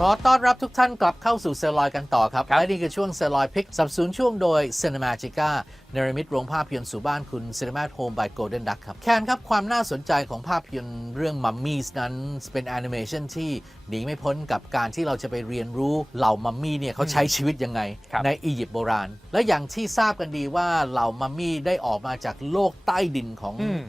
ขอต้อนรับทุกท่านกลับเข้าสู่เซลลอยกันต่อครับครับ และนี่คือช่วงเซลลอยพิกสับสนช่วงโดย Cinemagica เนรมิตโรงภาพยนตร์สู่บ้านคุณ Cinema Home by Golden Duck ครับ แคนครับ ความน่าสนใจของภาพยนตร์เรื่อง Mummies นั้น เป็นแอนิเมชันที่หนีไม่พ้นกับการที่เราจะไปเรียนรู้เหล่ามัมมี่เนี่ยเขาใช้ชีวิตยังไงครับในอียิปต์โบราณ และอย่างที่ทราบกันดีว่าเหล่ามัมมี่ได้ออกมาจากโลกใต้ดินของอืม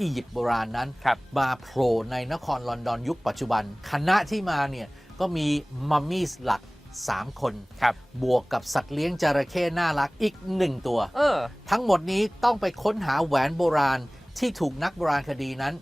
อียิปต์โบราณนั้นครับมาโผล่ในนครลอนดอนยุคปัจจุบันคณะที่มาเนี่ย ก็มีมัมมี่หลัก 3 คนครับบวกกับสัตว์เลี้ยงจระเข้น่ารักอีก 1 ตัว เออ ทั้งหมดนี้ต้องไปค้นหาแหวนโบราณที่ถูกนักโบราณคดีนั้น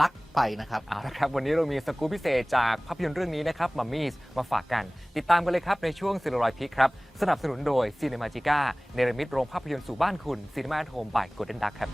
ลักไปนะครับ เอาละครับ วันนี้เรามีสกู๊ปพิเศษจากภาพยนตร์เรื่องนี้นะครับมัมมี่มาฝากกัน ติดตามกันเลยครับ ในช่วงซีโรลอยพิกครับ สนับสนุนโดยซีเนมาจิก้าเนรมิตโรงภาพยนตร์สู่บ้านคุณซีนีมาโฮมบายโกลเด้นดักครับ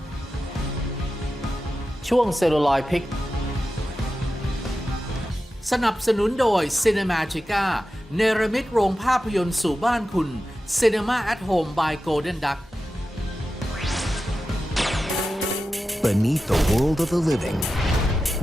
ช่วงเซลลูลอยพิก สนับสนุนโดย Cinemagica เนรมิตโรงภาพยนตร์สู่บ้านคุณ Cinema at Home by Golden Duck Beneath the world of the living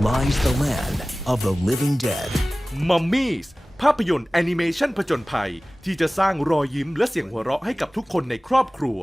lies the land of the living dead. มัมมี่ภาพยนตร์แอนิเมชันผจญภัย ที่จะสร้างรอยยิ้มและเสียงหัวเราะให้กับทุกคนในครอบครัว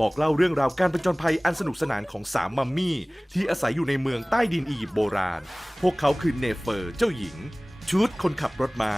บอกเล่าเรื่องราวการปะจนภัยอันสนุกสนานของสามมัมมี่ ที่อาศัยอยู่ในเมืองใต้ดินอียิปต์โบราณ พวกเขาคือเนเฟอร์เจ้าหญิง ชูดคนขับรถม้า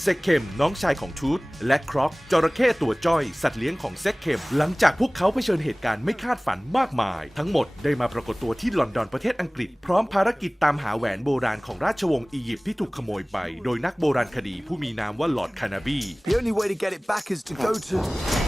เซคเคมน้องชายของชูดและครอกจระเข้ตัวจ้อย สัตว์เลี้ยงของเซคเคมหลังจากพวกเขาเผชิญเหตุการณ์ไม่คาดฝันมากมาย ทั้งหมดได้มาปรากฏตัวที่ลอนดอนประเทศอังกฤษ พร้อมภารกิจตามหาแหวนโบราณของราชวงศ์อียิปต์ที่ถูกขโมยไป โดยนักโบราณคดีผู้มีนามว่าลอร์ดคานาบี The only way to get it back is to go to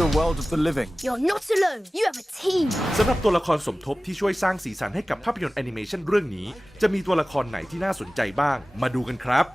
the world of the living. You're not alone. You have a team. สำหรับตัวละครสมทบที่ช่วยสร้างสีสันให้กับภาพยนตร์แอนิเมชันเรื่องนี้ จะมีตัวละครไหนที่น่าสนใจบ้าง มาดูกันครับ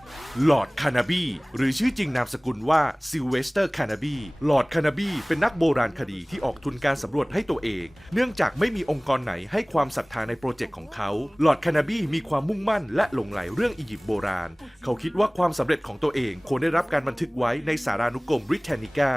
หลอร์ดคานาบีหรือชื่อจริงนามสกุลว่าซิลเวสเตอร์คานาบีหลอร์ดคานาบีเป็นนักโบราณคดีที่ออกทุนการสำรวจให้ตัวเอง เนื่องจากไม่มีองค์กรไหนให้ความศรัทธาในโปรเจกต์ของเขาหลอร์ดคานาบีมีความมุ่งมั่นและหลงไหลเรื่องอียิปต์โบราณ เขาคิดว่าความสำเร็จของตัวเองควรได้รับการบันทึกไว้ในสารานุกรมบริเทนิก้า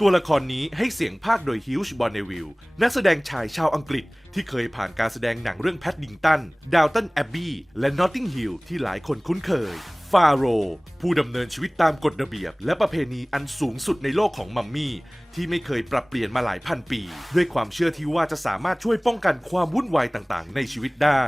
ตัวละครนี้ให้เสียงภาคโดยฮิวช์บอนเนวิลนักแสดงชายชาวอังกฤษที่เคยผ่านการแสดงหนังเรื่องแพดดิงตันดาวตันแอบบี้และนอตติงฮิลที่หลายคนคุ้นเคย ฟาโรห์ผู้ดำเนินชีวิตตามกฎระเบียบ และประเพณีอันสูงสุดในโลกของมัมมี่ ที่ไม่เคยปรับเปลี่ยนมาหลายพันปี ด้วยความเชื่อที่ว่าจะสามารถช่วยป้องกันความวุ่นวายต่างๆ ในชีวิตได้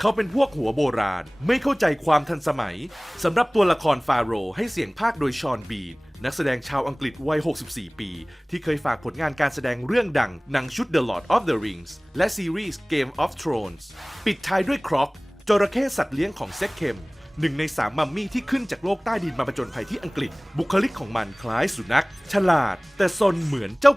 เขาเป็นพวกหัวโบราณ ไม่เข้าใจความทันสมัยสำหรับตัวละครฟาโรห์ให้เสียงภาคโดยชอนบีนนักแสดงชาวอังกฤษวัย 64 ปี ที่เคยฝากผลงานการแสดงเรื่องดังหนังชุด The Lord of the Rings และซีรีส์ Game of Thrones ปิดท้ายด้วยครอกจระเข้สัตว์เลี้ยงของเซ็กเคม หนึ่งในสามมัมมี่ที่ขึ้นจากโลกใต้ดินมาประจนภัยที่อังกฤษ บุคลิกของมันคล้ายสุนัข ฉลาด แต่ซนเหมือนเจ้า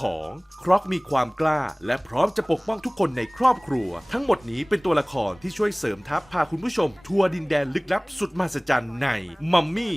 ของ ครอกมีความกล้า และพร้อมจะปกป้องทุกคนในครอบครัว ทั้งหมดนี้เป็นตัวละครที่ช่วยเสริมทัพพาคุณผู้ชม ทัวร์ดินแดนลึกลับสุดมหัศจรรย์ในมัมมี่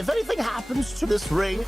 If anything happens to this ring,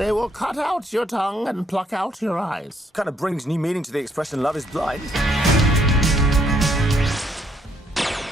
they will cut out your tongue and pluck out your eyes. Kind of brings new meaning to the expression love is blind.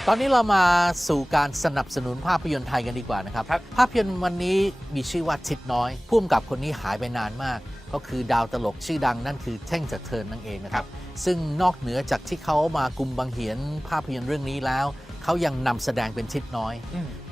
ตอนนี้เรามาสู่การสนับสนุนภาพยนตร์ไทยกันดีกว่านะครับ ครับ ภาพยนตร์วันนี้มีชื่อว่าทิดน้อยพุ่มกับคนนี้หายไปนานมาก ก็คือดาวตลกชื่อดังนั่นคือเท่งจากเทินนั่นเองนะครับ ซึ่งนอกเหนือจากที่เขามากุมบังเหียนภาพยนตร์เรื่องนี้แล้ว เขายังนำแสดงเป็นทิดน้อย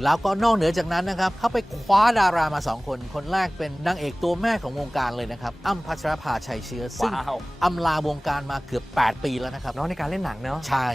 แล้วก็นอกเหนือจากนั้นนะครับเขาไปคว้าดารามาสองคน คนแรกเป็นนางเอกตัวแม่ของวงการเลยนะครับอ้ำพัชรภาชัยเชื้อซึ่งว้าว อำลาวงการมาเกือบ 8 ปีแล้วนะครับ น้องในการเล่นหนังเนาะ ใช่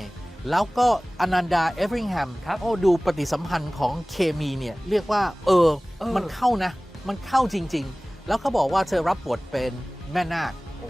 แล้วก็อนันดาเอฟริงแฮมครับโอ้ดูปฏิสัมพันธ์ของเคมีเนี่ยเรียกว่าเออเออ มันเข้านะ มันเข้าจริง ๆ แล้วเขาบอกว่าเธอรับบทเป็นแม่นาคโอ้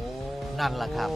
นั่นแหละครับ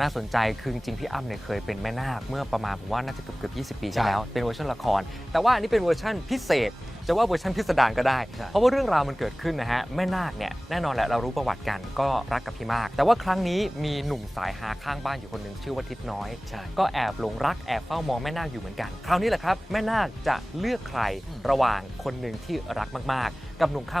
น่าสนใจคือจริงๆพี่อ้ำเนี่ยเคยเป็นแม่นาคเมื่อประมาณผมว่าน่าจะเกือบเกือบ20 ปีใช่ที่แล้ว เป็นเวอร์ชันละคร แต่ว่าอันนี้เป็นเวอร์ชันพิเศษ จะว่าเวอร์ชันพิสดารก็ได้ ใช่ เพราะว่าเรื่องราวมันเกิดขึ้นนะฮะแม่นาคเนี่ยแน่นอนแหละเรารู้ประวัติกันก็รักกับพี่มาก แต่ว่าครั้งนี้มีหนุ่มสายหาข้างบ้านอยู่คนหนึ่งชื่อว่าทิศน้อย ใช่ ก็แอบหลงรักแอบเฝ้ามองแม่นาคอยู่เหมือนกัน คราวนี้แหละครับแม่นาคจะเลือกใครอืม ระหว่างคนหนึ่งที่รักมากๆ กับหนุ่มข้า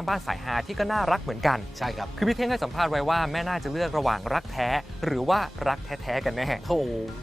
งบ้านสายหาที่ก็น่ารักเหมือนกัน ใช่ครับคือพี่เท่งให้สัมภาษณ์ไว้ว่าแม่นาคจะเลือกระหว่างรักแท้ หรือว่ารักแท้ๆกันแน่โธ่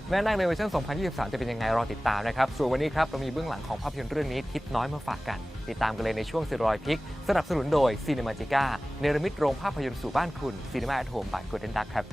แม่นาคในเวอร์ชัน2023 จะเป็นยังไงรอติดตามนะครับ ส่วนวันนี้ครับเรามีเบื้องหลังของภาพยนตร์เรื่องนี้ทิศน้อยมาฝากกัน ติดตามกันเลยในช่วงสิรอยพิก สนับสนุนโดยซีน e มาจิก้าเนรมิตโรงภาพยนตร์สู่บ้านคุณซีนีมาแอทโฮมบายกดเดนดักครับ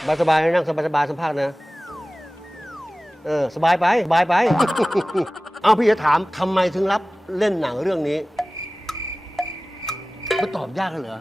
สบายสบายๆนั่งสบายสบายๆสัมภาษณ์นะ เออ สบายไปสบายไป เอาพี่จะถามทำไมถึงรับเล่นหนังเรื่องนี้ ไม่ตอบยากเลยเหรอ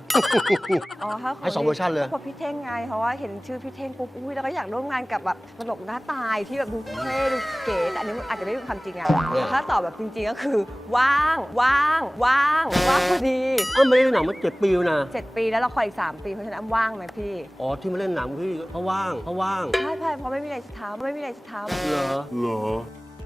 อ๋อถ้าให้สองเวอร์ชันเลย พอพี่เท่งไง เพราะว่าเห็นชื่อพี่เท่งปุ๊บ อุ้ยแล้วก็อยากร่วมงานกับแบบตลกหน้าตายที่แบบดูเท่ดูเก๋แต่อันนี้มันอาจจะไม่เป็นความจริงอะถ้าตอบแบบจริงๆก็คือ ว่าง ว่าง ว่าง ว่างพอดีอ้าวไม่ได้หนังมาเจ็ดปีแล้วนะ เจ็ดปีแล้วละครอีกสามปีเพราะฉะนั้นอ้ำว่างไหมพี่ อ๋อที่มาเล่นหนังพี่เพราะว่างเพราะว่าง ใช่ใช่เพราะไม่มีอะไรจะทำไม่มีอะไรจะทเหรอ เหรอ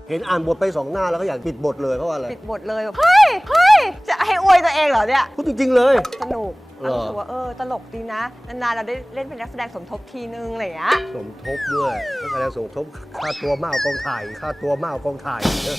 เห็นอ่านบทไปสองหน้าแล้วก็อยากปิดบทเลยเพราะว่าอะไรำปิดบทเลยแบบเฮ้ยเฮ้ย จะให้อวยตัวเองเหรอเนี่ย พูดจริงๆเลย สนุกเหรอ รู้สึกว่าเออตลกดีนะ นานๆเราได้เล่นเป็นนักแสดงสมทบทีนึงอะไรอย่างเงี้ย สมทบด้วยนักแสดงสมทบค่าตัวมากกว่ากองถ่ายค่าตัวมากกว่ากองถ่ายเออ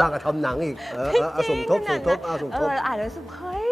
มากกว่าทำหนังอีกเออเออเอาสมทบสมทบเอาสมเอทบ ออ่านแล้วรู้สึกเฮ้ย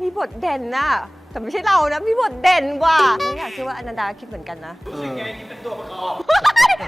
มีบทเด่นน่ะ แต่ไม่ใช่เรานะ มีบทเด่นว่ะไม่อยากเชื่อว่าอนันดาคิดเหมือนกันนะรู้สึกไงนี่เป็นตัวประกอบ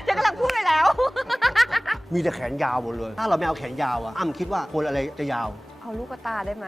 จะกำลังพูดไปแล้ว มีแต่แขนยาวหมดเลย ถ้าเราไม่เอาแขนยาวอะอ้ำคิดว่าควรอะไรจะยาว เอาลูกกระตาได้ไหม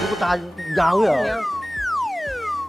ลูกตายาวเลยเหรอเนี่ย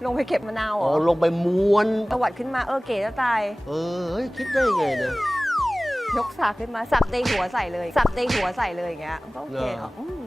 ลงไปเก็บมะนาวเหรอ๋ออลงไปม้วน ตวัดขึ้นมาเออเก๋แล้วตาย เออเฮ้ยคิดได้ไงเนี่ย ยกสากขึ้นมาสักในหัวใส่เลย สักในหัวใส่เลยอย่างเงี้ยก็โอเคเหรออะอืม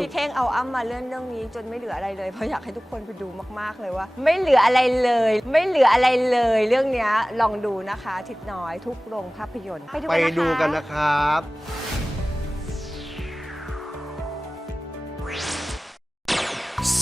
พี่เท่งเอาอ้ำมาเล่นเรื่องนี้จนไม่เหลืออะไรเลย เพราะอยากให้ทุกคนไปดูมากๆเลยว่า ไม่เหลืออะไรเลย ไม่เหลืออะไรเลย เรื่องเนี้ยลองดูนะคะ ทิศน้อยทุกโรงภาพยนตร์ไปดูกันนะครับ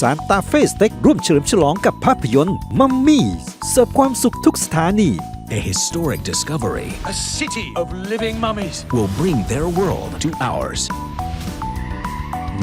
ซานตาเฟสเต็กร่วมเฉลิมฉลองกับภาพยนตร์มัมมี่เสิร์ฟความสุขทุกสถานี A historic discovery A city of living mummies. will bring their world to ours.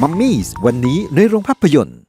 มัมมี่วันนี้ในโรงภาพยนตร์